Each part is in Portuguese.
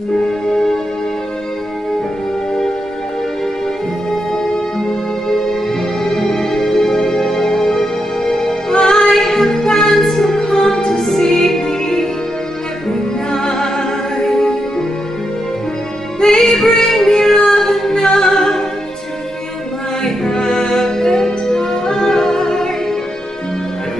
I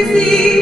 easy.